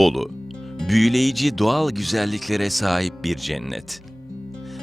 Bolu, büyüleyici doğal güzelliklere sahip bir cennet.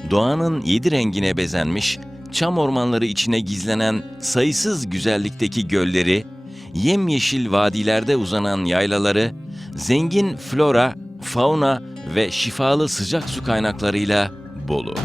Doğanın yedi rengine bezenmiş, çam ormanları içine gizlenen sayısız güzellikteki gölleri, yemyeşil vadilerde uzanan yaylaları, zengin flora, fauna ve şifalı sıcak su kaynaklarıyla Bolu.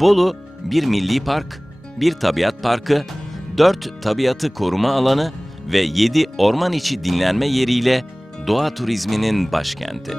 Bolu bir milli park, bir tabiat parkı, dört tabiatı koruma alanı ve yedi orman içi dinlenme yeriyle doğa turizminin başkenti.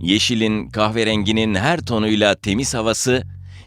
Yeşilin, kahverenginin her tonuyla temiz havası,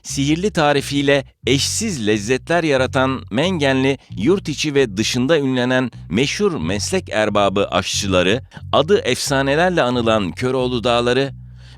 sihirli tarifiyle eşsiz lezzetler yaratan Mengenli yurt içi ve dışında ünlenen meşhur meslek erbabı aşçıları, adı efsanelerle anılan Köroğlu Dağları,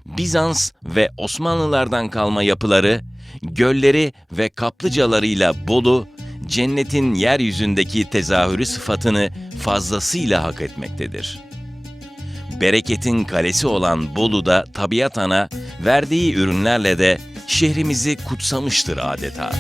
Bizans ve Osmanlılardan kalma yapıları, gölleri ve kaplıcalarıyla Bolu, cennetin yeryüzündeki tezahürü sıfatını fazlasıyla hak etmektedir. Bereketin kalesi olan Bolu'da tabiat ana verdiği ürünlerle de şehrimizi kutsamıştır adeta.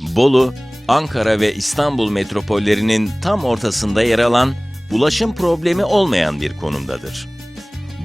Bolu, Ankara ve İstanbul metropollerinin tam ortasında yer alan, ulaşım problemi olmayan bir konumdadır.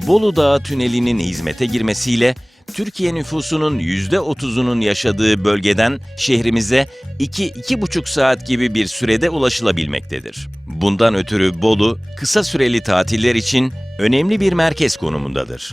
Bolu Dağı Tüneli'nin hizmete girmesiyle Türkiye nüfusunun %30'unun yaşadığı bölgeden şehrimize 2-2,5 saat gibi bir sürede ulaşılabilmektedir. Bundan ötürü Bolu, kısa süreli tatiller için önemli bir merkez konumundadır.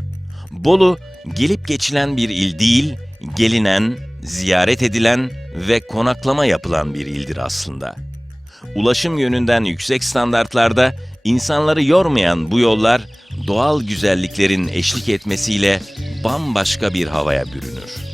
Bolu, gelip geçilen bir il değil, gelinen, ziyaret edilen ve konaklama yapılan bir ildir aslında. Ulaşım yönünden yüksek standartlarda insanları yormayan bu yollar doğal güzelliklerin eşlik etmesiyle bambaşka bir havaya bürünür.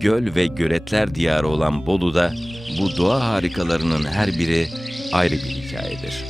Göl ve göletler diyarı olan Bolu'da bu doğa harikalarının her biri ayrı bir hikayedir.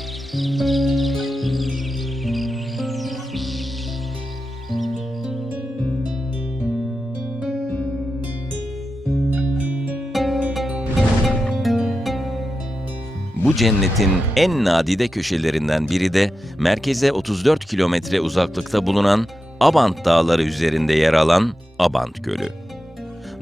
Bu cennetin en nadide köşelerinden biri de merkeze 34 kilometre uzaklıkta bulunan Abant Dağları üzerinde yer alan Abant Gölü.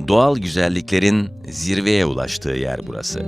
Doğal güzelliklerin zirveye ulaştığı yer burası.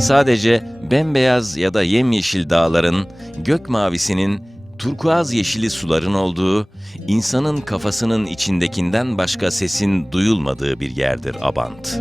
Sadece bembeyaz ya da yemyeşil dağların, gök mavisinin, turkuaz yeşili suların olduğu, insanın kafasının içindekinden başka sesin duyulmadığı bir yerdir Abant.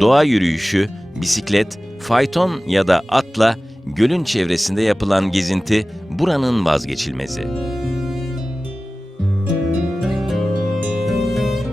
Doğa yürüyüşü, bisiklet, fayton ya da atla gölün çevresinde yapılan gezinti buranın vazgeçilmezi.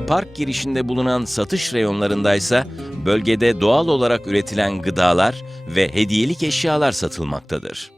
Park girişinde bulunan satış reyonlarındaysa bölgede doğal olarak üretilen gıdalar ve hediyelik eşyalar satılmaktadır.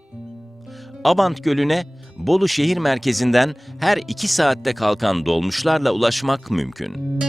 Abant Gölü'ne Bolu şehir merkezinden her iki saatte kalkan dolmuşlarla ulaşmak mümkün.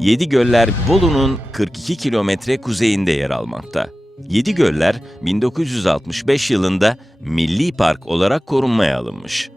Yedi Göller Bolu'nun 42 kilometre kuzeyinde yer almakta. Yedi Göller 1965 yılında Milli Park olarak korunmaya alınmış.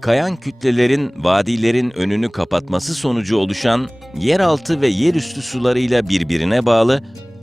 Kayan kütlelerin vadilerin önünü kapatması sonucu oluşan yeraltı ve yerüstü sularıyla birbirine bağlı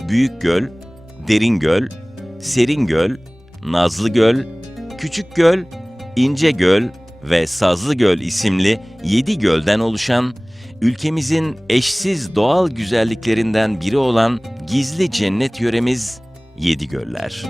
Büyük Göl, Derin Göl, Serin Göl, Nazlı Göl, Küçük Göl, İnce Göl ve Sazlı Göl isimli yedi gölden oluşan ülkemizin eşsiz doğal güzelliklerinden biri olan gizli cennet yöremiz Yedi Göller.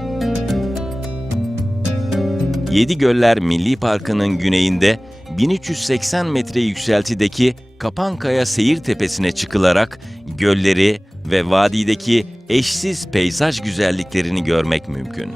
Yedi Göller Milli Parkı'nın güneyinde 1380 metre yükseltideki Kapankaya Seyir Tepesi'ne çıkılarak gölleri ve vadideki eşsiz peyzaj güzelliklerini görmek mümkün.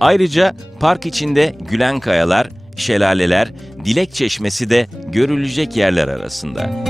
Ayrıca park içinde Gülen Kayalar, şelaleler, Dilek Çeşmesi de görülecek yerler arasında.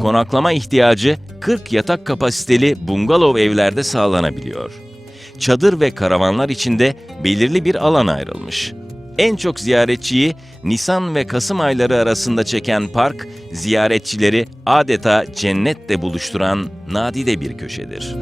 Konaklama ihtiyacı 40 yatak kapasiteli bungalov evlerde sağlanabiliyor. Çadır ve karavanlar içinde belirli bir alan ayrılmış. en çok ziyaretçiyi Nisan ve Kasım ayları arasında çeken park, ziyaretçileri adeta cennetle buluşturan nadide bir köşedir.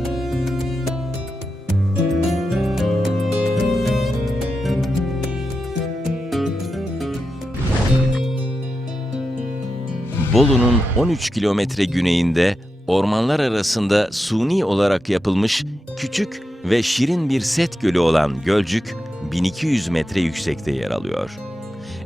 Bolu'nun 13 kilometre güneyinde ormanlar arasında suni olarak yapılmış küçük ve şirin bir set gölü olan Gölcük 1200 metre yüksekte yer alıyor.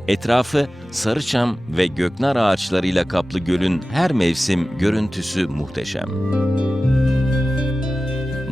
Etrafı sarıçam ve göknar ağaçlarıyla kaplı gölün her mevsim görüntüsü muhteşem.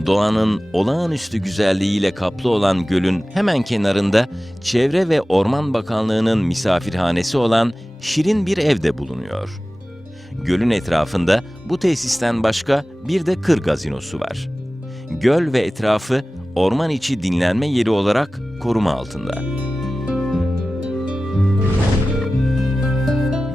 Doğanın olağanüstü güzelliğiyle kaplı olan gölün hemen kenarında Çevre ve Orman Bakanlığı'nın misafirhanesi olan şirin bir evde bulunuyor. Gölün etrafında bu tesisten başka bir de kır gazinosu var. Göl ve etrafı orman içi dinlenme yeri olarak koruma altında.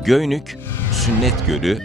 Göynük, Sünnet Gölü,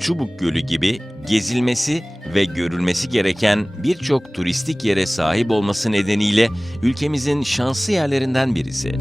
Çubuk Gölü gibi gezilmesi ve görülmesi gereken birçok turistik yere sahip olması nedeniyle ülkemizin şanslı yerlerinden birisi.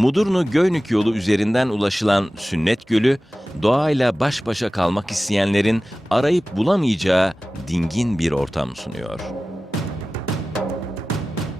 Mudurnu Göynük yolu üzerinden ulaşılan Sünnet Gölü, doğayla baş başa kalmak isteyenlerin arayıp bulamayacağı dingin bir ortam sunuyor.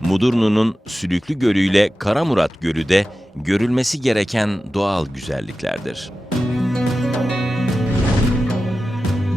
Mudurnu'nun Sülüklü Gölü ile Karamurat Gölü de görülmesi gereken doğal güzelliklerdir.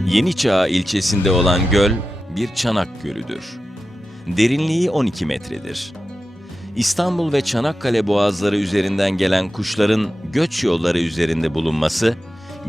Yeniçağ ilçesinde olan göl bir çanak gölüdür. Derinliği 12 metredir. İstanbul ve Çanakkale boğazları üzerinden gelen kuşların göç yolları üzerinde bulunması,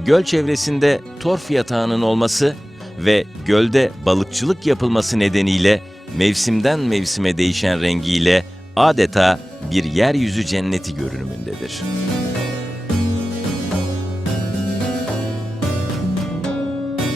göl çevresinde torf yatağının olması ve gölde balıkçılık yapılması nedeniyle mevsimden mevsime değişen rengiyle adeta bir yeryüzü cenneti görünümündedir.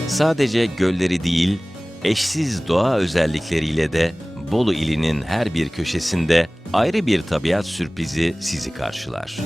Sadece gölleri değil, eşsiz doğa özellikleriyle de Bolu ilinin her bir köşesinde ayrı bir tabiat sürprizi sizi karşılar.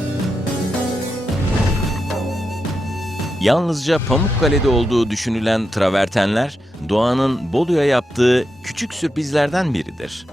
Yalnızca Pamukkale'de olduğu düşünülen travertenler, doğanın Bolu'ya yaptığı küçük sürprizlerden biridir.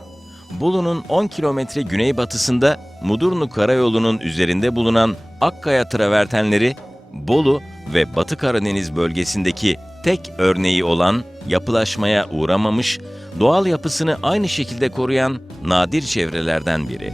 Bolu'nun 10 kilometre güneybatısında Mudurnu Karayolu'nun üzerinde bulunan Akkaya travertenleri, Bolu ve Batı Karadeniz bölgesindeki tek örneği olan yapılaşmaya uğramamış, doğal yapısını aynı şekilde koruyan nadir çevrelerden biri.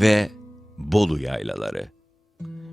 Ve Bolu Yaylaları.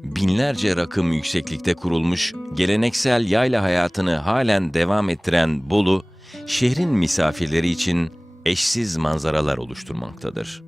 Binlerce rakım yükseklikte kurulmuş, geleneksel yayla hayatını halen devam ettiren Bolu, şehrin misafirleri için eşsiz manzaralar oluşturmaktadır.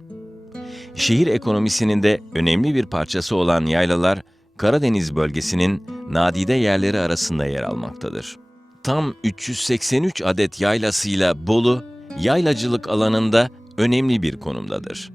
Şehir ekonomisinin de önemli bir parçası olan yaylalar, Karadeniz bölgesinin nadide yerleri arasında yer almaktadır. Tam 383 adet yaylasıyla Bolu, yaylacılık alanında önemli bir konumdadır.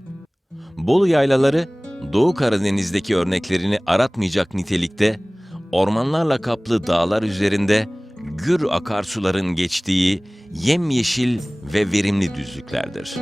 Bolu yaylaları, Doğu Karadeniz'deki örneklerini aratmayacak nitelikte, ormanlarla kaplı dağlar üzerinde gür akarsuların geçtiği yemyeşil ve verimli düzlüklerdir.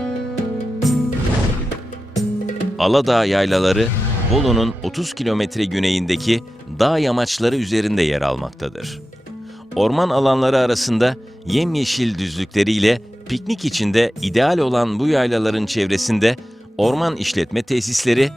Aladağ yaylaları, Bolu'nun 30 kilometre güneyindeki dağ yamaçları üzerinde yer almaktadır. Orman alanları arasında yemyeşil düzlükleriyle piknik içinde ideal olan bu yaylaların çevresinde orman işletme tesisleri,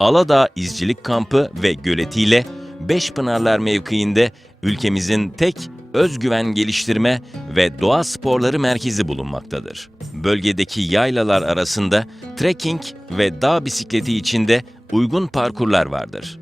Aladağ İzcilik Kampı ve göletiyle Beşpınarlar mevkiinde ülkemizin tek özgüven geliştirme ve doğa sporları merkezi bulunmaktadır. Bölgedeki yaylalar arasında trekking ve dağ bisikleti içinde uygun parkurlar vardır.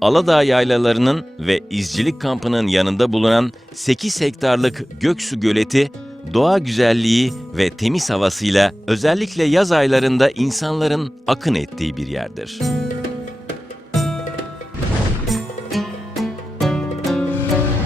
Aladağ yaylalarının ve izcilik kampının yanında bulunan 8 hektarlık Göksu Göleti, doğa güzelliği ve temiz havasıyla özellikle yaz aylarında insanların akın ettiği bir yerdir.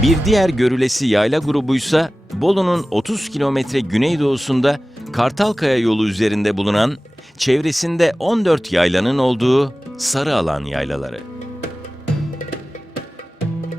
Bir diğer görülesi yayla grubuysa Bolu'nun 30 kilometre güneydoğusunda Kartalkaya yolu üzerinde bulunan, çevresinde 14 yaylanın olduğu Sarı Alan yaylaları.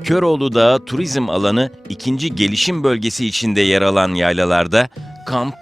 Köroğlu Dağı turizm alanı ikinci gelişim bölgesi içinde yer alan yaylalarda kamp,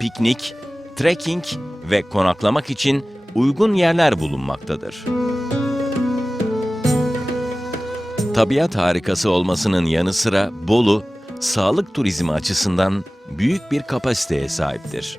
piknik, trekking ve konaklamak için uygun yerler bulunmaktadır. Tabiat harikası olmasının yanı sıra Bolu, sağlık turizmi açısından büyük bir kapasiteye sahiptir.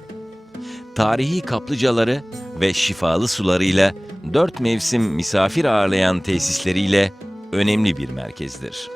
Tarihi kaplıcaları ve şifalı sularıyla dört mevsim misafir ağırlayan tesisleriyle önemli bir merkezdir.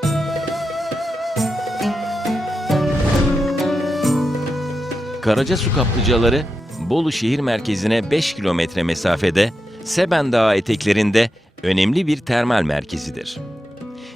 Karacasu kaplıcaları Bolu şehir merkezine 5 kilometre mesafede Seben Dağı eteklerinde önemli bir termal merkezidir.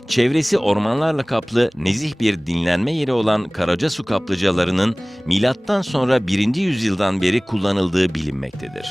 Çevresi ormanlarla kaplı nezih bir dinlenme yeri olan Karacasu kaplıcalarının milattan sonra 1. yüzyıldan beri kullanıldığı bilinmektedir.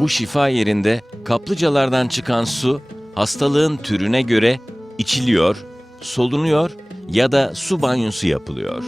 Bu şifa yerinde kaplıcalardan çıkan su hastalığın türüne göre içiliyor, solunuyor ya da su banyosu yapılıyor.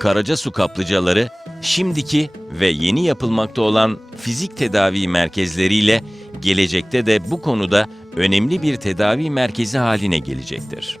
Karacasu kaplıcaları şimdiki ve yeni yapılmakta olan fizik tedavi merkezleriyle gelecekte de bu konuda önemli bir tedavi merkezi haline gelecektir.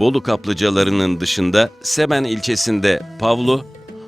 Bolu kaplıcalarının dışında Seben ilçesinde Pavlu,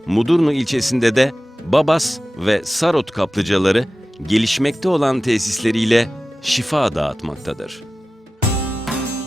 Mudurnu ilçesinde de Babas ve Sarot kaplıcaları gelişmekte olan tesisleriyle şifa dağıtmaktadır.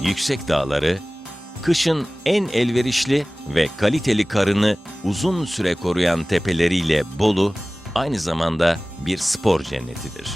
Yüksek dağları, kışın en elverişli ve kaliteli karını uzun süre koruyan tepeleriyle Bolu, aynı zamanda bir spor cennetidir.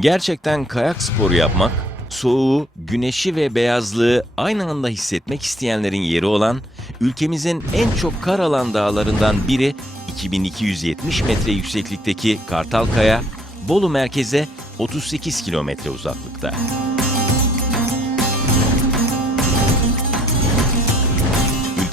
Gerçekten kayak sporu yapmak, soğuğu, güneşi ve beyazlığı aynı anda hissetmek isteyenlerin yeri olan ülkemizin en çok kar alan dağlarından biri 2270 metre yükseklikteki Kartalkaya, Bolu merkeze 38 kilometre uzaklıkta.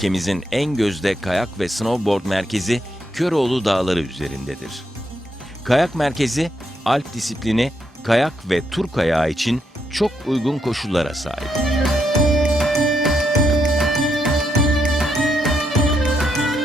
Ülkemizin en gözde kayak ve snowboard merkezi Köroğlu Dağları üzerindedir. Kayak merkezi, alp disiplini, kayak ve tur kayağı için çok uygun koşullara sahip.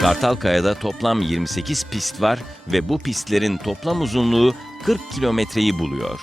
Kartalkaya'da toplam 28 pist var ve bu pistlerin toplam uzunluğu 40 kilometreyi buluyor.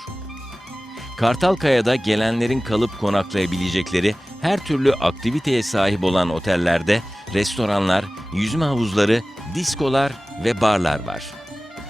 Kartalkaya'da gelenlerin kalıp konaklayabilecekleri her türlü aktiviteye sahip olan otellerde restoranlar, yüzme havuzları, diskolar ve barlar var.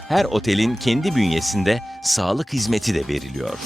Her otelin kendi bünyesinde sağlık hizmeti de veriliyor.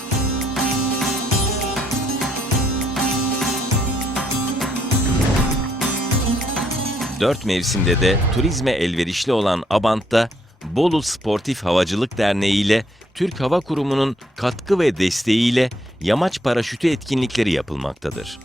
Dört mevsimde de turizme elverişli olan Abant'ta Bolu Sportif Havacılık Derneği ile Türk Hava Kurumu'nun katkı ve desteğiyle yamaç paraşütü etkinlikleri yapılmaktadır.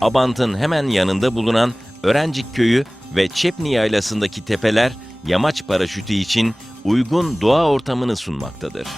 Abant'ın hemen yanında bulunan Örencik Köyü ve Çepni Yaylası'ndaki tepeler yamaç paraşütü için uygun doğa ortamını sunmaktadır.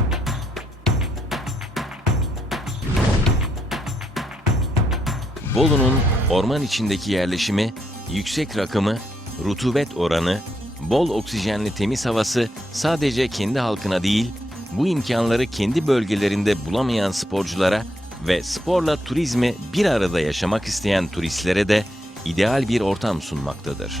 Bolu'nun orman içindeki yerleşimi, yüksek rakımı, rutubet oranı, bol oksijenli temiz havası sadece kendi halkına değil, bu imkanları kendi bölgelerinde bulamayan sporculara ve sporla turizmi bir arada yaşamak isteyen turistlere de ideal bir ortam sunmaktadır.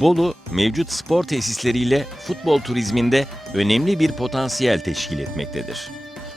Bolu, mevcut spor tesisleriyle futbol turizminde önemli bir potansiyel teşkil etmektedir.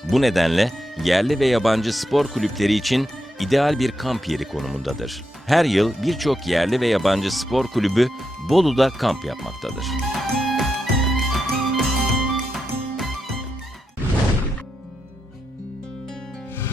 Bu nedenle yerli ve yabancı spor kulüpleri için ideal bir kamp yeri konumundadır. Her yıl birçok yerli ve yabancı spor kulübü Bolu'da kamp yapmaktadır.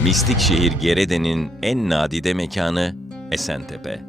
Mistik şehir Gerede'nin en nadide mekanı Esentepe.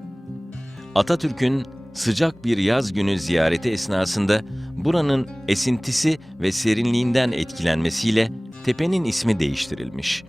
Atatürk'ün sıcak bir yaz günü ziyareti esnasında buranın esintisi ve serinliğinden etkilenmesiyle tepenin ismi değiştirilmiş.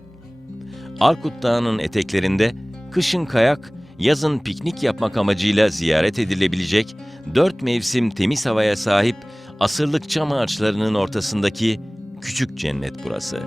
Arkut Dağı'nın eteklerinde kışın kayak, yazın piknik yapmak amacıyla ziyaret edilebilecek dört mevsim temiz havaya sahip asırlık çam ağaçlarının ortasındaki küçük cennet burası.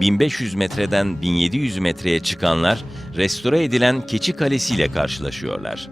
1500 metreden 1700 metreye çıkanlar restore edilen Keçi Kalesi ile karşılaşıyorlar.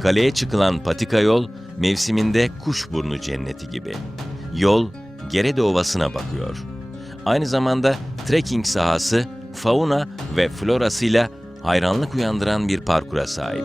Kaleye çıkılan patika yol mevsiminde kuşburnu cenneti gibi. Yol Gerede Ovası'na bakıyor. Aynı zamanda trekking sahası, fauna ve florasıyla hayranlık uyandıran bir parkura sahip.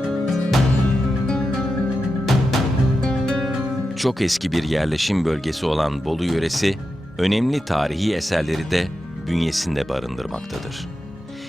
Çok eski bir yerleşim bölgesi olan Bolu yöresi, önemli tarihi eserleri de bünyesinde barındırmaktadır.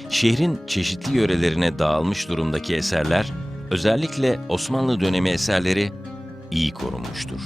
Şehrin çeşitli yörelerine dağılmış durumdaki eserler, özellikle Osmanlı dönemi eserleri iyi korunmuştur.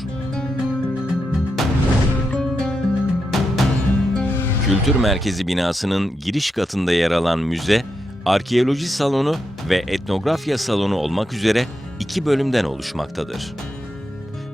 Kültür Merkezi binasının giriş katında yer alan müze, arkeoloji salonu ve etnografya salonu olmak üzere iki bölümden oluşmaktadır.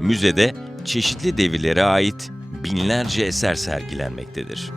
Müzede çeşitli devirlere ait binlerce eser sergilenmektedir.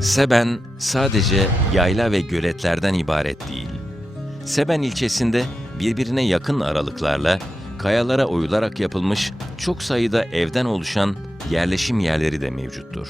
Seben sadece yayla ve göletlerden ibaret değil. Seben ilçesinde birbirine yakın aralıklarla kayalara oyularak yapılmış çok sayıda evden oluşan yerleşim yerleri de mevcuttur.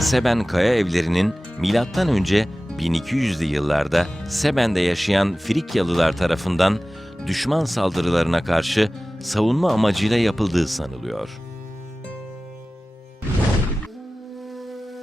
Seben kaya evlerinin milattan önce 1200'lü yıllarda Seben'de yaşayan Frikyalılar tarafından düşman saldırılarına karşı savunma amacıyla yapıldığı sanılıyor.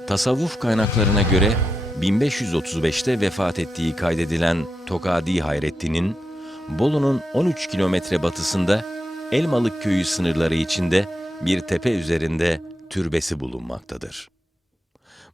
Tasavvuf kaynaklarına göre 1535'te vefat ettiği kaydedilen Tokadi Hayrettin'in Bolu'nun 13 kilometre batısında Elmalık köyü sınırları içinde bir tepe üzerinde türbesi bulunmaktadır.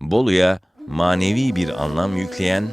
Bolu'ya manevi bir anlam yükleyen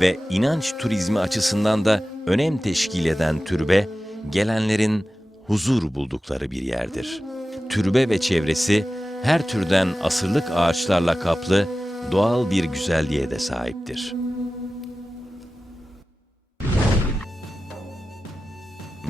ve inanç turizmi açısından da önem teşkil eden türbe, gelenlerin huzur buldukları bir yerdir. Türbe ve çevresi her türden asırlık ağaçlarla kaplı doğal bir güzelliğe de sahiptir.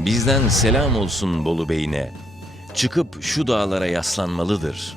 Bizden selam olsun Bolu Bey'ine. Çıkıp şu dağlara yaslanmalıdır.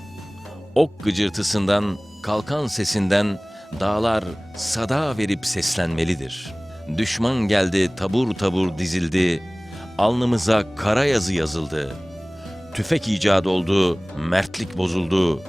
Ok gıcırtısından, kalkan sesinden dağlar sada verip seslenmelidir. Düşman geldi tabur tabur dizildi, alnımıza kara yazı yazıldı. Tüfek icat oldu, mertlik bozuldu.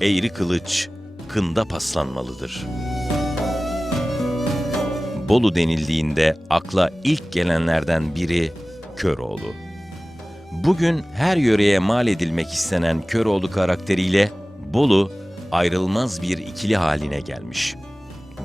Eğri kılıç kında paslanmalıdır. Bolu denildiğinde akla ilk gelenlerden biri Köroğlu. Bugün her yöreye mal edilmek istenen Köroğlu karakteriyle Bolu ayrılmaz bir ikili haline gelmiş.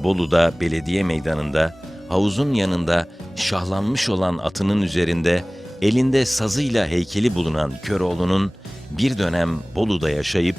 Bolu'da belediye meydanında havuzun yanında şahlanmış olan atının üzerinde elinde sazıyla heykeli bulunan Köroğlu'nun bir dönem Bolu'da yaşayıp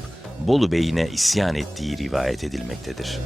Bolu Bey'ine isyan ettiği rivayet edilmektedir.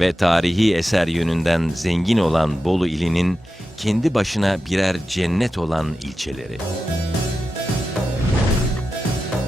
Ve tarihi eser yönünden zengin olan Bolu ilinin kendi başına birer cennet olan ilçeleri.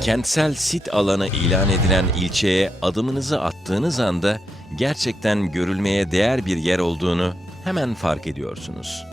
Kentsel sit alanı ilan edilen ilçeye adımınızı attığınız anda gerçekten görülmeye değer bir yer olduğunu hemen fark ediyorsunuz.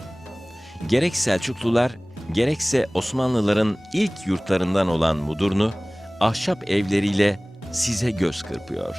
Gerek Selçuklular, gerekse Osmanlıların ilk yurtlarından olan Mudurnu, ahşap evleriyle size göz kırpıyor.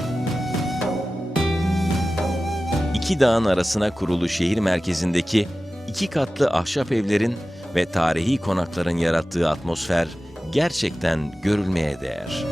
İki dağın arasına kurulu şehir merkezindeki iki katlı ahşap evlerin ve tarihi konakların yarattığı atmosfer gerçekten görülmeye değer.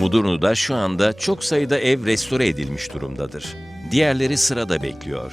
Mudurnu'da şu anda çok sayıda ev restore edilmiş durumdadır. Diğerleri sırada bekliyor.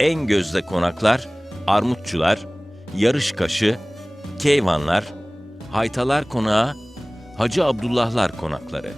En gözde konaklar Armutçular, Yarışkaşı, Keyvanlar, Haytalar Konağı, Hacı Abdullahlar konakları.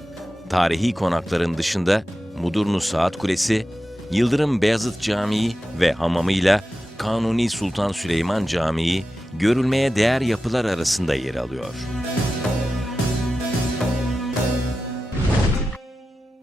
Tarihi konakların dışında Mudurnu Saat Kulesi, Yıldırım Beyazıt Camii ve hamamıyla Kanuni Sultan Süleyman Camii görülmeye değer yapılar arasında yer alıyor.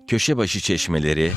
Köşebaşı çeşmeleri,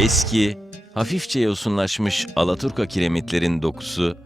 eski, hafifçe yosunlaşmış Alaturka kiremitlerin dokusu,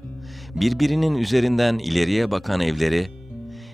birbirinin üzerinden ileriye bakan evleri,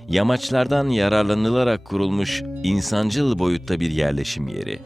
yamaçlardan yararlanılarak kurulmuş insancıl boyutta bir yerleşim yeri.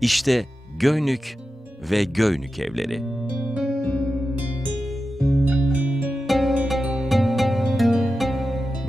İşte Göynük ve Göynük evleri.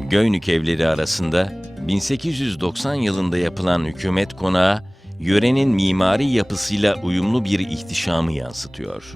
Göynük evleri arasında 1890 yılında yapılan hükümet konağı, yörenin mimari yapısıyla uyumlu bir ihtişamı yansıtıyor.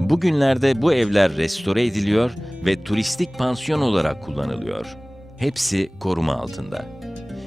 Bugünlerde bu evler restore ediliyor ve turistik pansiyon olarak kullanılıyor. Hepsi koruma altında.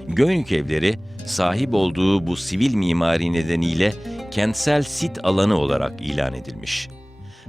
Göynük evleri sahip olduğu bu sivil mimari nedeniyle kentsel sit alanı olarak ilan edilmiş.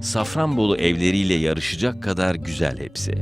Safranbolu evleriyle yarışacak kadar güzel hepsi.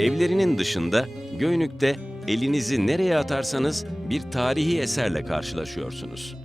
Evlerinin dışında Göynük'te elinizi nereye atarsanız bir tarihi eserle karşılaşıyorsunuz.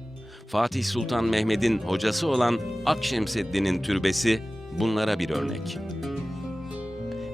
Fatih Sultan Mehmet'in hocası olan Akşemseddin'in türbesi bunlara bir örnek.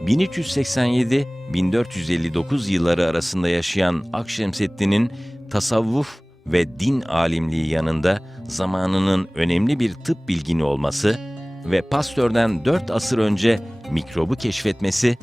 1387-1459 yılları arasında yaşayan Akşemseddin'in tasavvuf ve din alimliği yanında zamanının önemli bir tıp bilgini olması ve Pasteur'den 4 asır önce mikrobu keşfetmesi,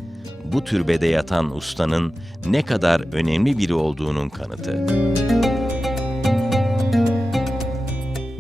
bu türbede yatan ustanın ne kadar önemli biri olduğunun kanıtı.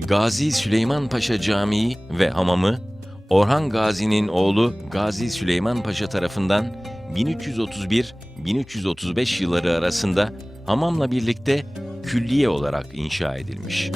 Gazi Süleyman Paşa Camii ve hamamı, Orhan Gazi'nin oğlu Gazi Süleyman Paşa tarafından 1331-1335 yılları arasında hamamla birlikte külliye olarak inşa edilmiş.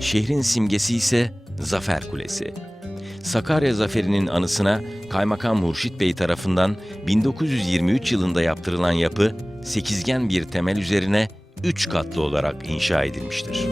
Şehrin simgesi ise Zafer Kulesi. Sakarya Zaferi'nin anısına Kaymakam Hurşit Bey tarafından 1923 yılında yaptırılan yapı, sekizgen bir temel üzerine üç katlı olarak inşa edilmiştir.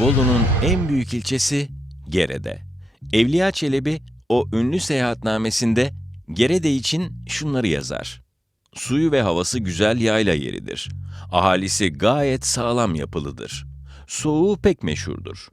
Bolu'nun en büyük ilçesi Gerede. Evliya Çelebi o ünlü seyahatnamesinde Gerede için şunları yazar. Suyu ve havası güzel yayla yeridir. Ahalisi gayet sağlam yapılıdır. Soğuğu pek meşhurdur.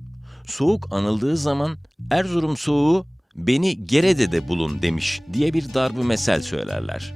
Soğuk anıldığı zaman Erzurum soğuğu beni Gerede'de bulun demiş diye bir darbu mesel söylerler.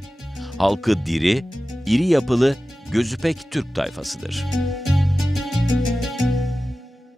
Halkı diri, iri yapılı, gözü pek Türk tayfasıdır.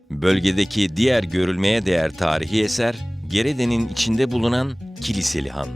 Bölgedeki diğer görülmeye değer tarihi eser, Gerede'nin içinde bulunan Kiliseli Han.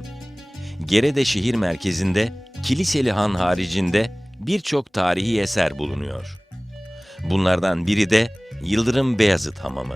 Gerede şehir merkezinde Kiliseli Han haricinde birçok tarihi eser bulunuyor. Bunlardan biri de Yıldırım Beyazıt Hamamı.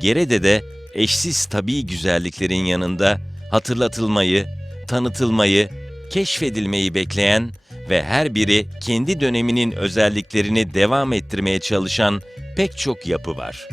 Gerede'de eşsiz tabii güzelliklerin yanında hatırlatılmayı, tanıtılmayı, keşfedilmeyi bekleyen ve her biri kendi döneminin özelliklerini devam ettirmeye çalışan pek çok yapı var.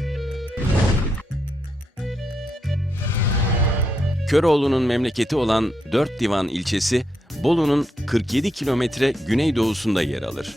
Köroğlu'nun memleketi olan Dört Divan ilçesi, Bolu'nun 47 kilometre güneydoğusunda yer alır.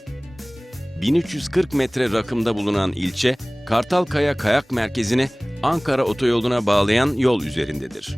1340 metre rakımda bulunan ilçe, Kartalkaya Kayak Merkezi'ni Ankara otoyoluna bağlayan yol üzerindedir.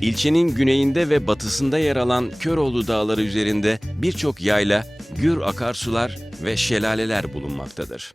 İlçenin güneyinde ve batısında yer alan Köroğlu Dağları üzerinde birçok yayla, gür akarsular ve şelaleler bulunmaktadır.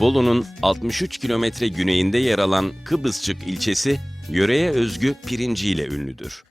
Bolu'nun 63 kilometre güneyinde yer alan Kıbrısçık ilçesi, yöreye özgü pirinciyle ünlüdür.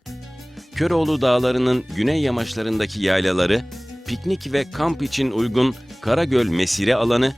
Köroğlu Dağları'nın güney yamaçlarındaki yaylaları, piknik ve kamp için uygun Karagöl Mesire alanı,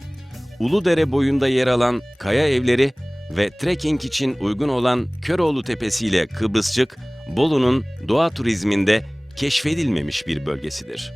Uludere boyunda yer alan kaya evleri ve trekking için uygun olan Köroğlu Tepesi ile Kıbrısçık, Bolu'nun doğa turizminde keşfedilmemiş bir bölgesidir.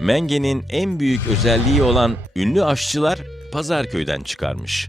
Menge'nin en büyük özelliği olan ünlü aşçılar Pazarköy'den çıkarmış.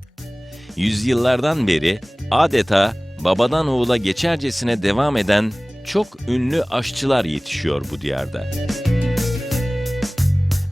Yüzyıllardan beri adeta babadan oğula geçercesine devam eden çok ünlü aşçılar yetişiyor bu diyarda.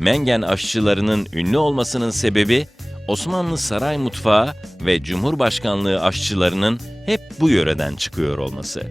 Mengen aşçılarının ünlü olmasının sebebi Osmanlı saray mutfağı ve Cumhurbaşkanlığı aşçılarının hep bu yöreden çıkıyor olması.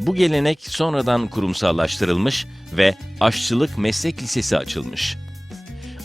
Bu gelenek sonradan kurumsallaştırılmış ve aşçılık meslek lisesi açılmış.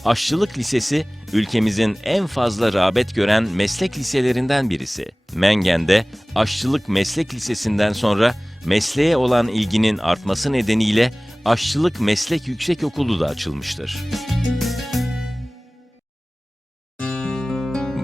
Aşçılık Lisesi ülkemizin en fazla rağbet gören meslek liselerinden birisi. Mengen'de Aşçılık Meslek Lisesi'nden sonra mesleğe olan ilginin artması nedeniyle Aşçılık Meslek Yüksekokulu da açılmıştır.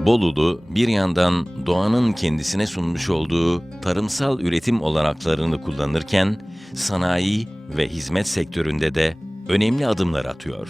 Bolulu bir yandan doğanın kendisine sunmuş olduğu tarımsal üretim olanaklarını kullanırken sanayi ve hizmet sektöründe de önemli adımlar atıyor.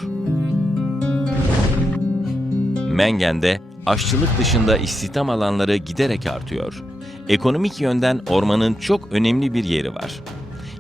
Mengen'de aşçılık dışında istihdam alanları giderek artıyor. Ekonomik yönden ormanın çok önemli bir yeri var.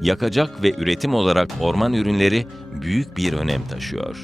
Yakacak ve üretim olarak orman ürünleri büyük bir önem taşıyor.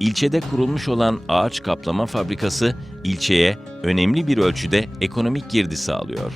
İlçede kurulmuş olan ağaç kaplama fabrikası ilçeye önemli bir ölçüde ekonomik girdi sağlıyor.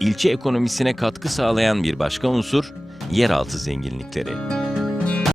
İlçe ekonomisine katkı sağlayan bir başka unsur yeraltı zenginlikleri.